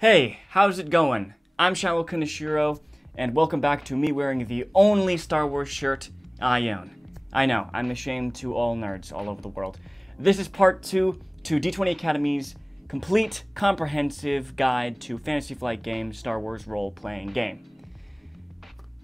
Hey, how's it going? I'm Shiloh Kaneshiro, and welcome back to me wearing the only Star Wars shirt I own. I know, I'm ashamed to all nerds all over the world. This is part two to D20 Academy's complete, comprehensive guide to Fantasy Flight Games Star Wars role playing game.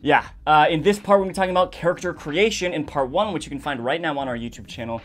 Yeah, uh, in this part, we're going to be talking about character creation in part one, which you can find right now on our YouTube channel.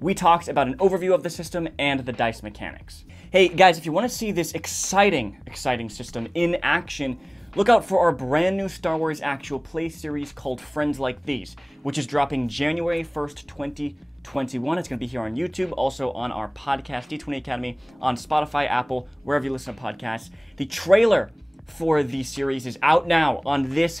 We talked about an overview of the system and the dice mechanics. Hey, guys, if you want to see this exciting, exciting system in action, look out for our brand new Star Wars actual play series called Friends Like These, which is dropping January 1st, 2021. It's going to be here on YouTube, also on our podcast, D20 Academy, on Spotify, Apple, wherever you listen to podcasts. The trailer for the series is out now on this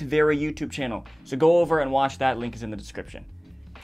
very YouTube channel. So go over and watch that. Link is in the description.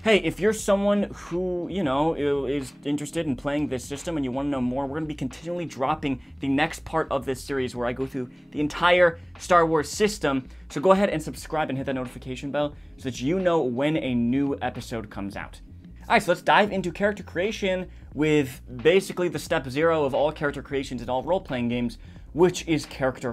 Hey, if you're someone who, you know, is interested in playing this system and you want to know more, we're going to be continually dropping the next part of this series where I go through the entire Star Wars system. So go ahead and subscribe and hit that notification bell so that you know when a new episode comes out. Alright, so let's dive into character creation with basically the step zero of all character creations in all role-playing games, which is character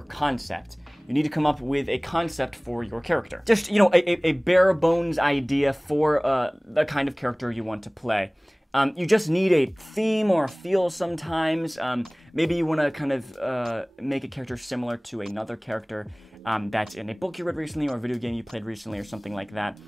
concept. You need to come up with a concept for your character. Just, you know, a, a bare bones idea for uh, the kind of character you want to play. Um, you just need a theme or a feel sometimes. Um, maybe you want to kind of uh, make a character similar to another character um, that's in a book you read recently or a video game you played recently or something like that.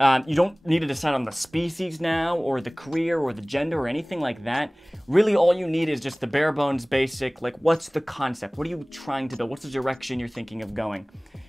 Um, you don't need to decide on the species now, or the career, or the gender, or anything like that. Really, all you need is just the bare bones basic, like what's the concept? What are you trying to build? What's the direction you're thinking of going?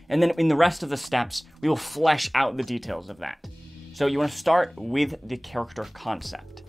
And then in the rest of the steps, we will flesh out the details of that. So you want to start with the character concept.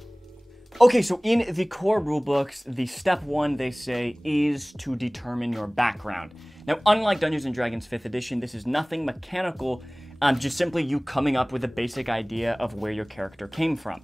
Okay, so in the core rulebooks, the step one, they say, is to determine your background. Now, unlike Dungeons & Dragons 5th edition, this is nothing mechanical um, just simply you coming up with a basic idea of where your character came from.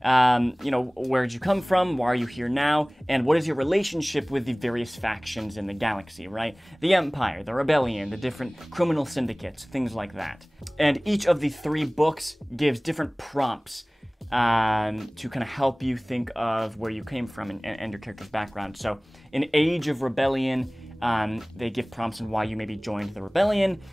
Um, you know, where did you come from? Why are you here now? And what is your relationship with the various factions in the galaxy, right? The Empire, the Rebellion, the different criminal syndicates, things like that. And each of the three books gives different prompts um, to kind of help you think of where you came from and, and your character's background. So, in Age of Rebellion, um, they give prompts on why you maybe joined the rebellion.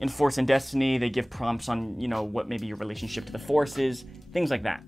In Force and Destiny, they give prompts on, you know, what maybe your relationship to the Force is, things like that.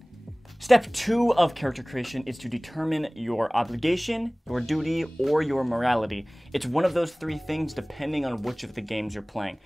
Step two of character creation is to determine your obligation, your duty, or your morality. It's one of those three things depending on which of the games you're playing.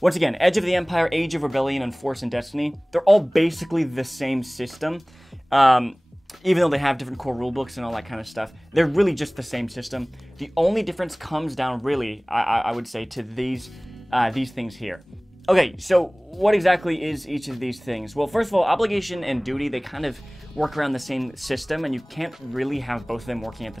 Once again, Edge of the Empire, Age of Rebellion, and Force and Destiny, they're all basically the same system. Um, even though they have different core rulebooks and all that kind of stuff, they're really just the same system. The only difference comes down, really, I, I would say, to these uh, these things here. Okay, so what exactly is each of these things? Well, first of all, obligation and duty, they kind of work around the same system, and you can't really have both of them working at the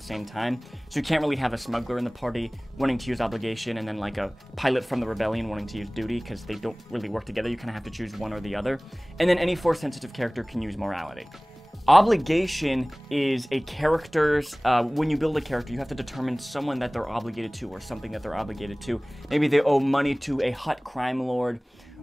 same time. So you can't really have a smuggler in the party wanting to use obligation, and then like a pilot from the rebellion wanting to use duty, because they don't really work together. You kind of have to choose one or the other. And then any force-sensitive character can use morality. Obligation is a character's, uh, when you build a character, you have to determine someone that they're obligated to or something that they're obligated to. Maybe they owe money to a Hutt crime lord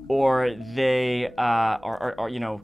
or they uh, are, are, are, you know,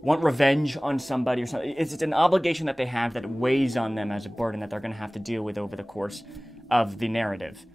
want revenge on somebody or something. It's, it's an obligation that they have that weighs on them as a burden that they're going to have to deal with over the course of the narrative.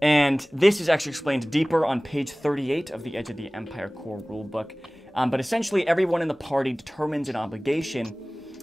And this is actually explained deeper on page 38 of the Edge of the Empire core rulebook. Um, but essentially, everyone in the party determines an obligation,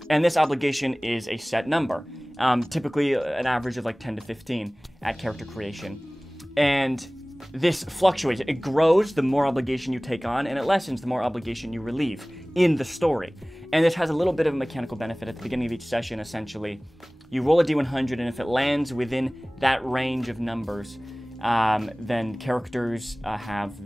and this obligation is a set number, um, typically an average of like 10 to 15 at character creation. And this fluctuates. It grows the more obligation you take on, and it lessens the more obligation you relieve in the story. And this has a little bit of a mechanical benefit at the beginning of each session, essentially. You roll a d100, and if it lands within that range of numbers, um, then characters uh, have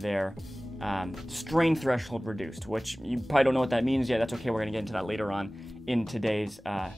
their um, strain threshold reduced, which you probably don't know what that means yet. That's okay. We're going to get into that later on in today's uh,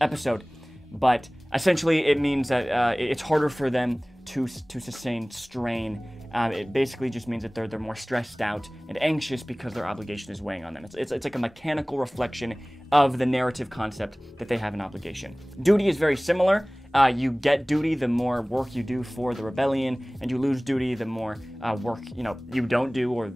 episode. But essentially, it means that uh, it's harder for them to, to sustain strain. Um, it basically just means that they're, they're more stressed out and anxious because their obligation is weighing on them. It's, it's, it's like a mechanical reflection of the narrative concept that they have an obligation. Duty is very similar. Uh, you get duty the more work you do for the rebellion, and you lose duty the more uh, work you know you don't do or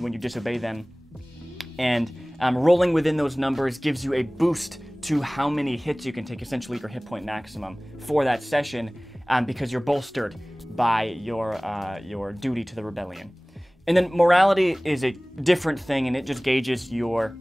when you disobey them. And um, rolling within those numbers gives you a boost to how many hits you can take, essentially your hit point maximum for that session, um, because you're bolstered by your uh, your duty to the rebellion. And then morality is a different thing, and it just gauges your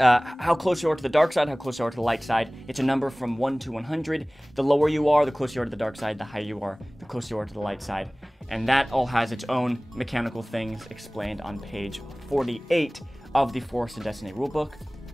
uh, how close you are to the dark side, how close you are to the light side. It's a number from 1 to 100. The lower you are, the closer you are to the dark side. The higher you are, the closer you are to the light side. And that all has its own mechanical things explained on page 48 of the Force and Destiny rulebook.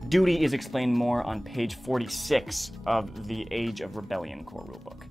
Duty is explained more on page 46 of the Age of Rebellion core rulebook.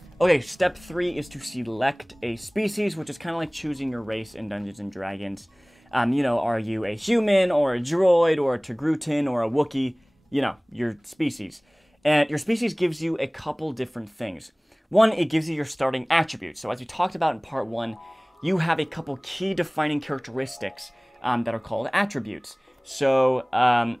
Okay, step three is to select a species, which is kind of like choosing your race in Dungeons and Dragons. Um, you know, are you a human or a droid or a Togrutan or a Wookiee? You know, your species. And your species gives you a couple different things. One, it gives you your starting attributes. So as we talked about in part one, you have a couple key defining characteristics um, that are called attributes. So um,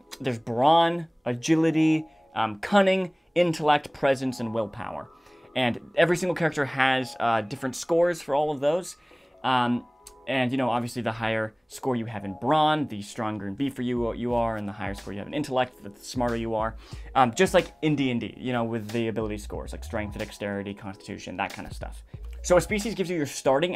there's brawn, agility, um, cunning, intellect, presence, and willpower. And every single character has uh, different scores for all of those. Um, and, you know, obviously the higher score you have in brawn, the stronger in B for you you are, and the higher score you have in intellect, the smarter you are. Um, just like in D&D, you know, with the ability scores, like strength, dexterity, constitution, that kind of stuff. So a species gives you your starting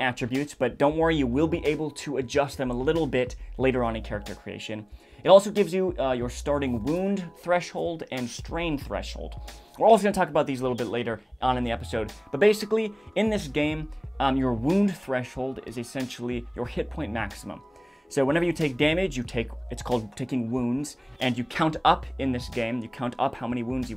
attributes, but don't worry, you will be able to adjust them a little bit later on in character creation. It also gives you uh, your starting wound threshold and strain threshold. We're also going to talk about these a little bit later on in the episode, but basically, in this game, um, your wound threshold is essentially your hit point maximum. So whenever you take damage, you take, it's called taking wounds, and you count up in this game, you count up how many wounds you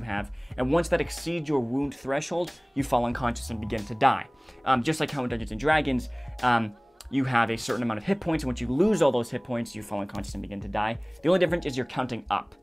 have, and once that exceeds your wound threshold, you fall unconscious and begin to die. Um, just like how in Dungeons & Dragons, um, you have a certain amount of hit points, and once you lose all those hit points, you fall unconscious and begin to die. The only difference is you're counting up.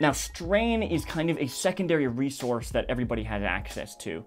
Now, strain is kind of a secondary resource that everybody has access to.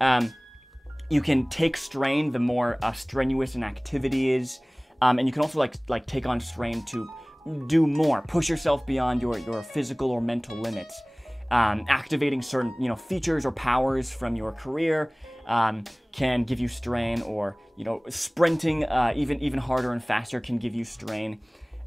Um, you can take strain the more uh, strenuous an activity is, um, and you can also like like take on strain to do more, push yourself beyond your your physical or mental limits. Um, activating certain you know features or powers from your career um, can give you strain, or you know sprinting uh, even even harder and faster can give you strain.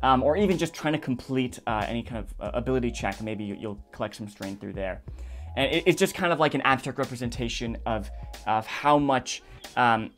Um, or even just trying to complete uh, any kind of uh, ability check, maybe you'll collect some strain through there. And it, it's just kind of like an abstract representation of, of how much um,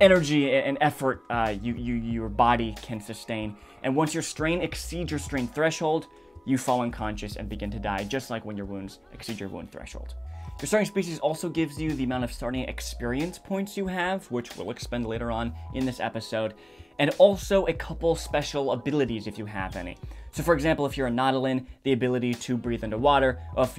energy and effort uh, you, you, your body can sustain. And once your strain exceeds your strain threshold, you fall unconscious and begin to die, just like when your wounds exceed your wound threshold. Your starting species also gives you the amount of starting experience points you have, which we'll expend later on in this episode, and also a couple special abilities if you have any. So for example, if you're a Nautolan, the ability to breathe underwater, or if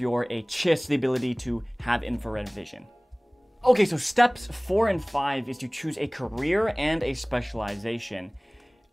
you're a Chiss, the ability to have infrared vision. Okay, so steps four and five is to choose a career and a specialization.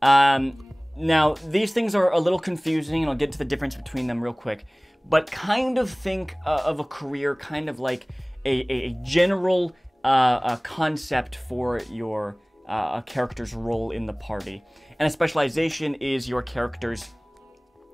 Um, now, these things are a little confusing, and I'll get to the difference between them real quick, but kind of think uh, of a career kind of like a, a general uh, a concept for your uh, character's role in the party. And a specialization is your character's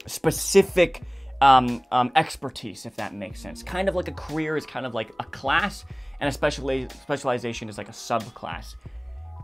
specific um, um, expertise, if that makes sense. Kind of like a career is kind of like a class, and a speciali- specialization is like a subclass.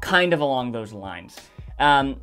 Kind of along those lines. Um,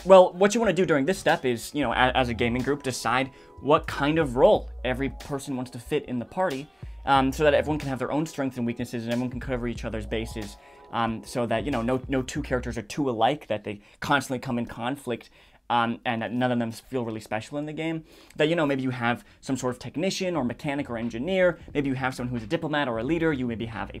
well, what you want to do during this step is, you know, as, as, a gaming group, decide what kind of role every person wants to fit in the party, um, so that everyone can have their own strengths and weaknesses, and everyone can cover each other's bases, um, so that you know, no no two characters are too alike, that they constantly come in conflict, um, and that none of them feel really special in the game. That, you know, maybe you have some sort of technician or mechanic or engineer, maybe you have someone who's a diplomat or a leader, you maybe have a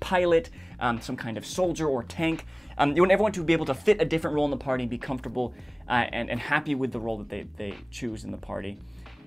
pilot, um, some kind of soldier or tank. Um, you want everyone to be able to fit a different role in the party and be comfortable uh, and, and happy with the role that they, they choose in the party.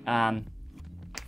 Um,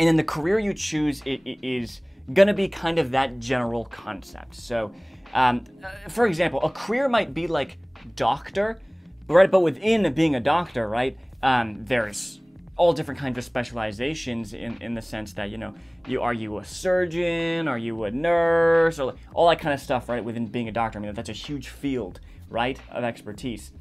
and then the career you choose it, it is going to be kind of that general concept. So, um, uh, for example, a career might be like doctor, right? But within being a doctor, right, um, there's all different kinds of specializations in, in the sense that, you know, you are you a surgeon, are you a nurse, or all that kind of stuff, right, within being a doctor. I mean, that's a huge field, right, of expertise.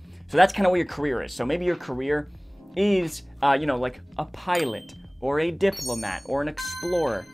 So that's kind of what your career is. So maybe your career is, uh, you know, like a pilot or a diplomat or an explorer.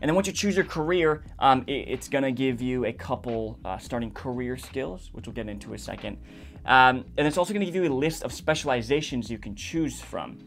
And then once you choose your career, um, it, it's going to give you a couple uh, starting career skills, which we'll get into in a second. Um, and it's also going to give you a list of specializations you can choose from.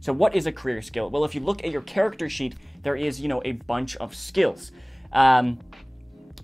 So what is a career skill? Well, if you look at your character sheet, there is, you know, a bunch of skills. Um,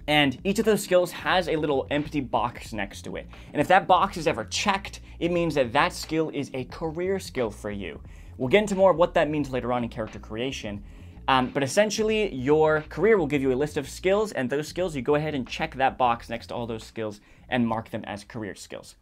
And each of those skills has a little empty box next to it. And if that box is ever checked, it means that that skill is a career skill for you. We'll get into more of what that means later on in character creation. Um, but essentially, your career will give you a list of skills, and those skills, you go ahead and check that box next to all those skills and mark them as career skills.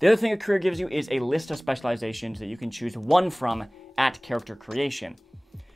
The other thing a career gives you is a list of specializations that you can choose one from at character creation.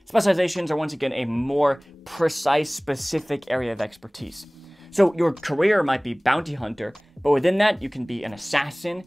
Specializations are once again a more precise, specific area of expertise. So your career might be bounty hunter, but within that you can be an assassin,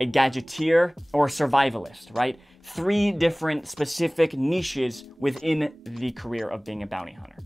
a gadgeteer, or a survivalist, right? Three different specific niches within the career of being a bounty hunter.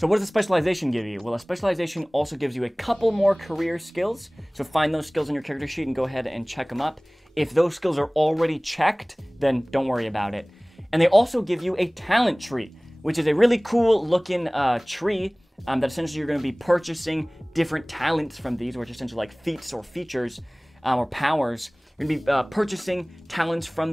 So what does a specialization give you? Well, a specialization also gives you a couple more career skills. So find those skills in your character sheet and go ahead and check them up. If those skills are already checked, then don't worry about it. And they also give you a talent tree, which is a really cool looking uh, tree um, that essentially you're going to be purchasing different talents from these, which are essentially like feats or features um, or powers. You're going to be uh, purchasing talents from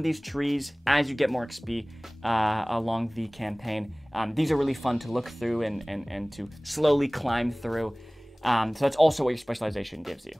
these trees as you get more XP uh, along the campaign. Um, these are really fun to look through and, and, and to slowly climb through. Um, so that's also what your specialization gives you.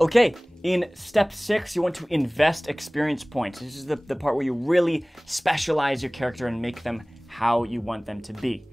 Okay, in step six, you want to invest experience points. This is the, the part where you really specialize your character and make them how you want them to be.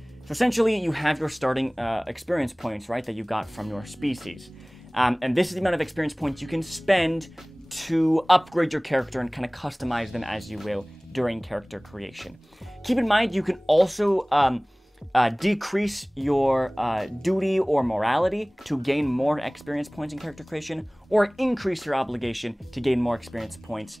So essentially, you have your starting uh, experience points, right, that you got from your species. Um, and this is the amount of experience points you can spend to upgrade your character and kind of customize them as you will during character creation. Keep in mind, you can also um, uh, decrease your uh, duty or morality to gain more experience points in character creation, or increase your obligation to gain more experience points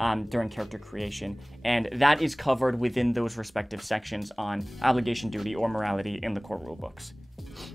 um, during character creation. And that is covered within those respective sections on obligation, duty, or morality in the core rulebooks.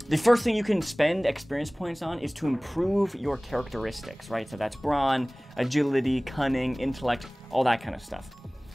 The first thing you can spend experience points on is to improve your characteristics, right? So that's brawn, agility, cunning, intellect, all that kind of stuff.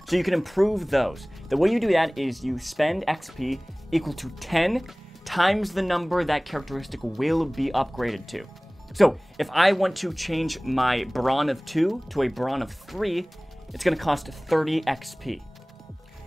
So you can improve those. The way you do that is you spend XP equal to 10 times the number that characteristic will be upgraded to. So if I want to change my Brawn of 2 to a Brawn of 3, it's going to cost 30 XP.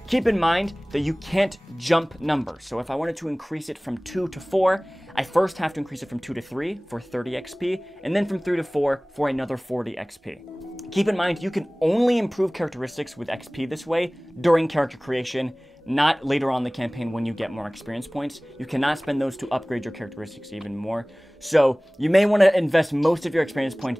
Keep in mind that you can't jump numbers. So if I wanted to increase it from 2 to 4, I first have to increase it from 2 to 3 for 30 XP, and then from 3 to 4 for another 40 XP. Keep in mind, you can only improve characteristics with XP this way during character creation, not later on the campaign when you get more experience points. You cannot spend those to upgrade your characteristics even more. So you may want to invest most of your experience points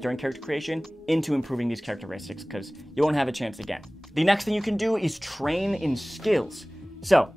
during character creation into improving these characteristics because you won't have a chance again. The next thing you can do is train in skills. So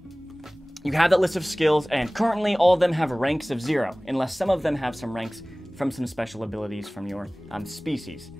you have that list of skills and currently all of them have ranks of zero, unless some of them have some ranks from some special abilities from your um, species.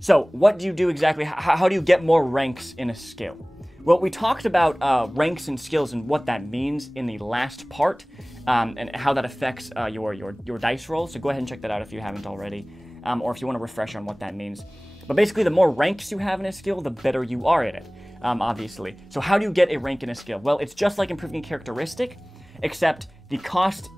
So what do you do exactly? How do you get more ranks in a skill? Well, we talked about uh, ranks and skills and what that means in the last part, um, and how that affects uh, your, your, your dice roll. So go ahead and check that out if you haven't already, um, or if you want to refresh on what that means. But basically, the more ranks you have in a skill, the better you are at it, um, obviously. So how do you get a rank in a skill? Well, it's just like improving a characteristic, except the cost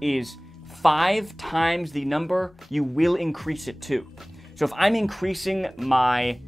is five times the number you will increase it to. So if I'm increasing my,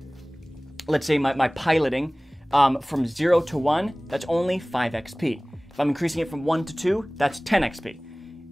let's say my, my piloting um, from 0 to 1, that's only 5 XP. If I'm increasing it from 1 to 2, that's 10 XP.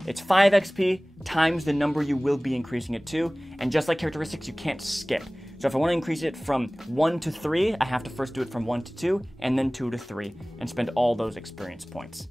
It's 5 XP times the number you will be increasing it to, and just like characteristics, you can't skip. So if I want to increase it from 1 to 3, I have to first do it from 1 to 2, and then 2 to 3, and spend all those experience points.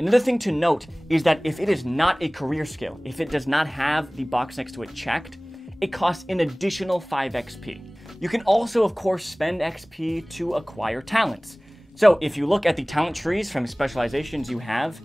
Another thing to note is that if it is not a career skill, if it does not have the box next to it checked, it costs an additional 5 XP. You can also, of course, spend XP to acquire talents. So if you look at the talent trees from specializations you have,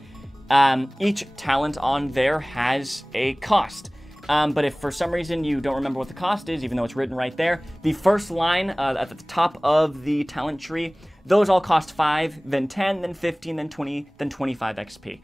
um, each talent on there has a cost. Um, but if for some reason you don't remember what the cost is, even though it's written right there, the first line uh, at the top of the talent tree, those all cost 5, then 10, then 15, then 20, then 25 XP.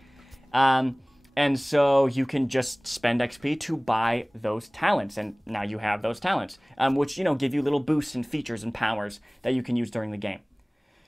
Um, and so you can just spend XP to buy those talents, and now you have those talents, um, which you know give you little boosts and features and powers that you can use during the game.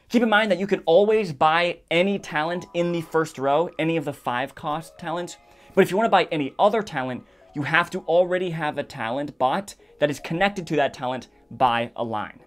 Keep in mind that you can always buy any talent in the first row, any of the five cost talents. But if you want to buy any other talent, you have to already have a talent bought that is connected to that talent by a line.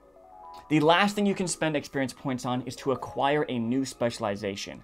The last thing you can spend experience points on is to acquire a new specialization.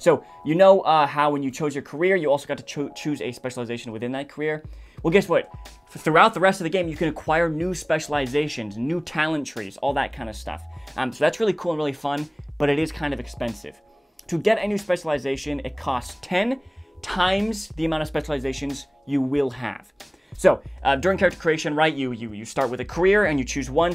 So you know uh, how when you chose your career, you also got to cho choose a specialization within that career. Well, guess what? Throughout the rest of the game, you can acquire new specializations, new talent trees, all that kind of stuff. Um, so that's really cool and really fun, but it is kind of expensive. To get a new specialization, it costs 10 times the amount of specializations you will have. So uh, during character creation, right, you, you, you start with a career and you choose one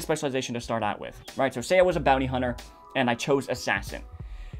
specialization to start out with, right? So say I was a bounty hunter and I chose assassin.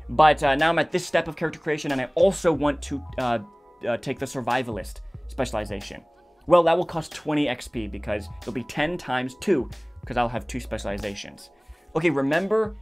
But uh, now I'm at this step of character creation and I also want to uh, uh take the survivalist specialization. Well, that will cost 20 XP because it'll be 10 times 2 because I'll have two specializations. Okay, remember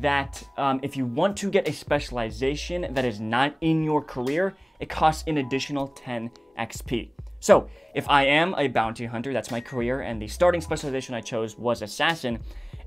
that um, if you want to get a specialization that is not in your career, it costs an additional 10 XP. So, if I am a bounty hunter, that's my career, and the starting specialization I chose was assassin,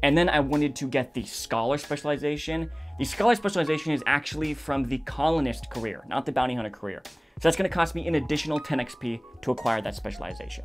and then I wanted to get the scholar specialization, the scholar specialization is actually from the colonist career, not the bounty hunter career. So that's going to cost me an additional 10 XP to acquire that specialization.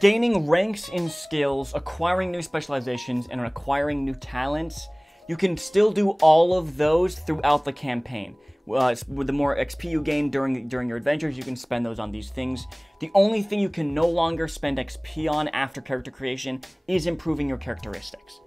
Gaining ranks in skills, acquiring new specializations, and acquiring new talents, you can still do all of those throughout the campaign. Uh, with the more XP you gain during during your adventures, you can spend those on these things. The only thing you can no longer spend XP on after character creation is improving your characteristics.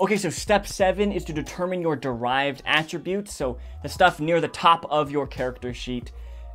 Okay, so step seven is to determine your derived attributes. So the stuff near the top of your character sheet,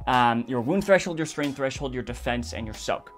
um, your wound threshold, your strain threshold, your defense, and your soak.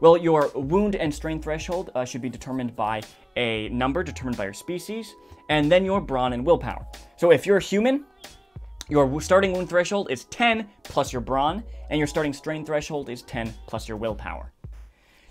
Well, your wound and strain threshold uh, should be determined by a number determined by your species, and then your brawn and willpower. So if you're a human, your starting wound threshold is 10 plus your brawn, and your starting strain threshold is 10 plus your willpower.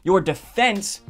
Your defense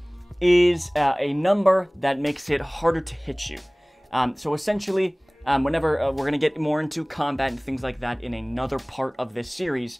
is uh, a number that makes it harder to hit you. Um, so essentially, um, whenever uh, we're going to get more into combat and things like that in another part of this series,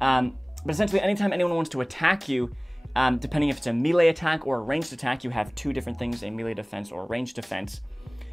um, but essentially, anytime anyone wants to attack you, um, depending if it's a melee attack or a ranged attack, you have two different things a melee defense or a ranged defense.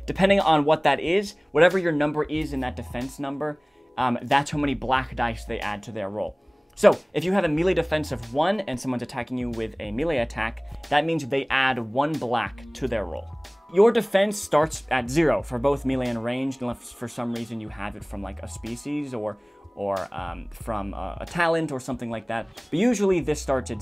Depending on what that is, whatever your number is in that defense number, um, that's how many black dice they add to their roll. So, if you have a melee defense of 1 and someone's attacking you with a melee attack, that means they add 1 black to their roll. Your defense starts at 0 for both melee and ranged, unless for some reason you have it from like a species or or um, from a, a, talent or something like that. But usually this starts at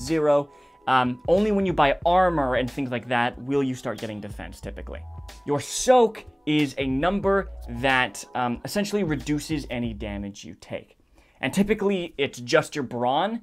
0. Um, only when you buy armor and things like that will you start getting defense, typically. Your soak is a number that um, essentially reduces any damage you take. And typically, it's just your brawn,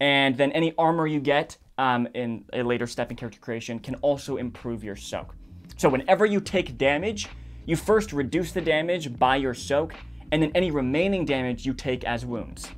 and then any armor you get um, in a later step in character creation can also improve your soak. So whenever you take damage, you first reduce the damage by your soak, and then any remaining damage you take as wounds.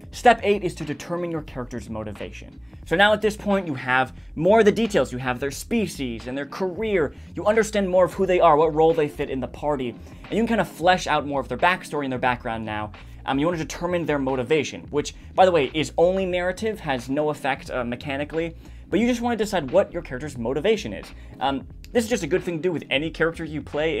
Step 8 is to determine your character's motivation. So now at this point, you have more of the details. You have their species and their career. You understand more of who they are, what role they fit in the party, and you can kind of flesh out more of their backstory and their background now um, you want to determine their motivation, which, by the way, is only narrative, has no effect uh, mechanically, but you just want to decide what your character's motivation is. Um, this is just a good thing to do with any character you play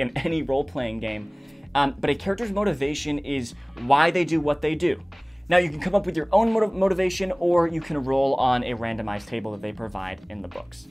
in any role playing game. Um, but a character's motivation is why they do what they do. Now, you can come up with your own motiv motivation, or you can roll on a randomized table that they provide in the books.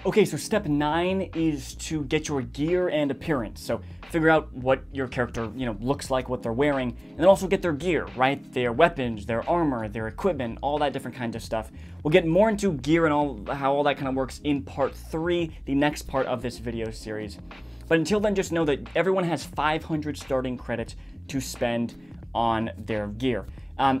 Okay, so step nine is to get your gear and appearance. So figure out what your character, you know, looks like, what they're wearing, and then also get their gear, right? Their weapons, their armor, their equipment, all that different kinds of stuff. We'll get more into gear and all how all that kind of works in part three, the next part of this video series. But until then, just know that everyone has 500 starting credits to spend on their gear. Um,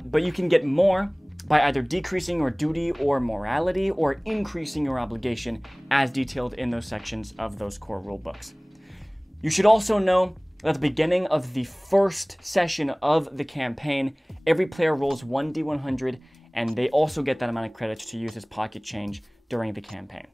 but you can get more by either decreasing your duty or morality or increasing your obligation as detailed in those sections of those core rulebooks. You should also know that at the beginning of the first session of the campaign, every player rolls 1d100 and they also get that amount of credits to use as pocket change during the campaign.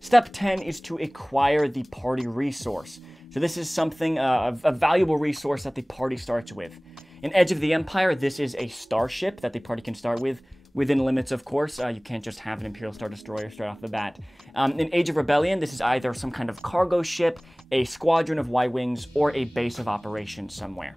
Step 10 is to acquire the party resource. So this is something, uh, a valuable resource that the party starts with. In Edge of the Empire, this is a starship that the party can start with, within limits, of course. Uh, you can't just have an Imperial Star Destroyer straight off the bat. Um, in Age of Rebellion, this is either some kind of cargo ship, a squadron of Y-Wings, or a base of operations somewhere.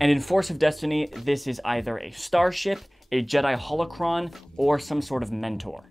And in Force of Destiny, this is either a starship, a Jedi holocron, or some sort of mentor.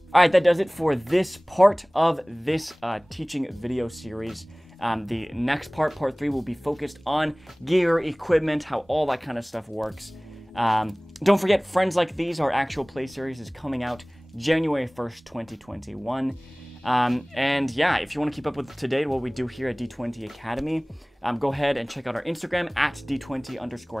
All right, that does it for this part of this uh, teaching video series. Um, the next part, part three, will be focused on gear, equipment, how all that kind of stuff works. Um, don't forget, Friends Like These, our actual play series, is coming out January 1st, 2021. Um, and yeah, if you want to keep up with today what we do here at D20 Academy, um, go ahead and check out our Instagram at D20 underscore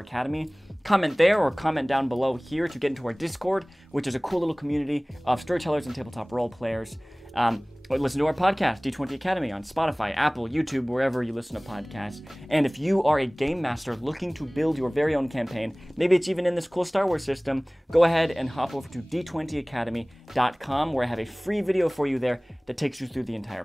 Academy. Comment there or comment down below here to get into our Discord, which is a cool little community of storytellers and tabletop role players. Um, listen to our podcast, D20 Academy, on Spotify, Apple, YouTube, wherever you listen to podcasts. And if you are a game master looking to build your very own campaign, maybe it's even in this cool Star Wars system, go ahead and hop over to d20academy.com where I have a free video for you there that takes you through the entire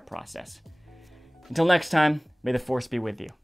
process. Until next time, may the Force be with you.